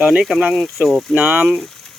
ตอนนี้กำลังสูบน้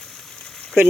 ำขึ้น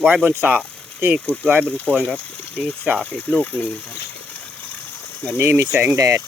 ไว้บนสระที่ขุดไว้บนโคนครับ นี่สระอีกลูกหนึ่งครับ วันนี้มีแสงแดด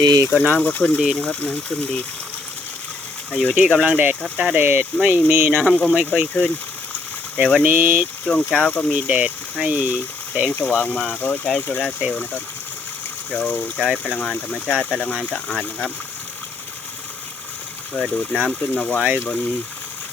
ดีก็น้ำก็ขึ้นดีนะครับ น้ำขึ้นดี อยู่ที่กำลังแดดครับ ถ้าแดดไม่มีน้ำก็ไม่ค่อยขึ้น แต่วันนี้ช่วงเช้าก็มีแดดให้แสงสว่างมาเขาใช้โซลาร์เซลล์นะครับ เราใช้พลังงานธรรมชาติพลังงานสะอาดนะครับ เพื่อดูดน้ำขึ้นมาไว้บน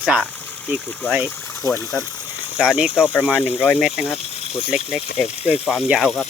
สระที่ขุดไว้ขวนครับสระนี้ก็ประมาณ 100 เมตรนะครับ ขุดเล็กๆแต่ด้วยความยาวครับ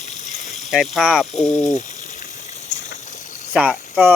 ใช้ผ้าปูสระก็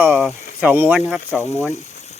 สองม้วนครับสองม้วน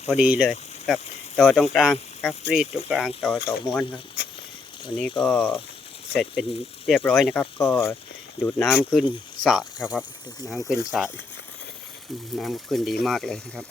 พอดีเลยครับ ต่อตรงกลางครับรีดตรงกลางต่อสองม้วนครับ ตัวนี้ก็เสร็จเป็นเรียบร้อยนะครับ ก็ดูดน้ำขึ้นสระครับครับดูดน้ำขึ้นสระน้ำขึ้นดีมากเลยนะครับ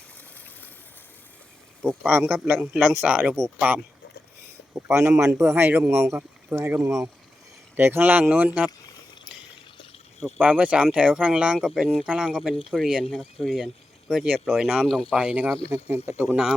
ลูกปาล์มครับลังสระเราปลูกปาล์มปลูกปาล์มน้ำมันเพื่อให้ร่มเงาครับ เพื่อให้ร่มเงา แต่ข้างล่างโน้นครับปลูกปาล์มไว้สามแถวข้างล่างก็เป็นข้างล่างก็เป็นทุเรียนนะครับทุเรียนเพื่อที่จะปล่อยน้ำลงไปนะครับเป็นประตูน้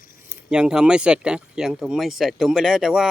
ำยังทำไม่เสร็จนะยังทำไม่เสร็จถุมไปแล้วแต่ว่า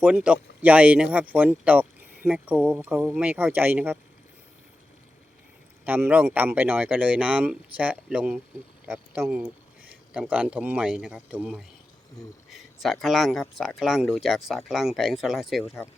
ฝนตกใหญ่นะครับ ฝนตกแมคโครเขาไม่เข้าใจนะครับทำร่องต่ำไปหน่อยก็เลยน้ำชะลงครับต้อง ทำการถมใหม่นะครับถมใหม่สระข้างล่างครับสระข้างล่างดูจากสระข้างล่างแผงโซลาร์เซลล์ครับ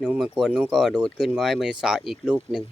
นู้นมันควรนู้ก็ดูดขึ้นไว้ในสระอีกลูกหนึ่ง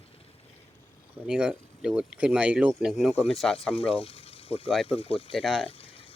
วันนี้ก็ดูดขึ้นมาอีกลูกหนึ่งนู้ก็เป็นสระสำรองขุดไว้เพิ่งขุดจะได้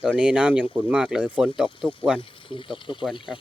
ตอนนี้น้ำยังขุ่นมากเลยฝนตกทุกวันฝนตกทุกวันครับ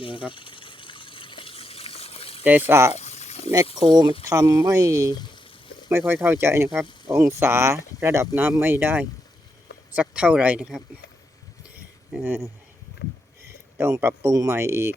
นี่ครับแต่สระแมคโครมันทำไม่ ไม่ค่อยเข้าใจนะครับ องศาระดับน้ำไม่ได้ สักเท่าไหร่นะครับ ต้องปรับปรุงใหม่อีก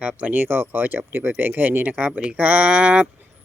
ครับ วันนี้ก็ขอจบที่ไปเพียงแค่นี้นะครับสวัสดีครับ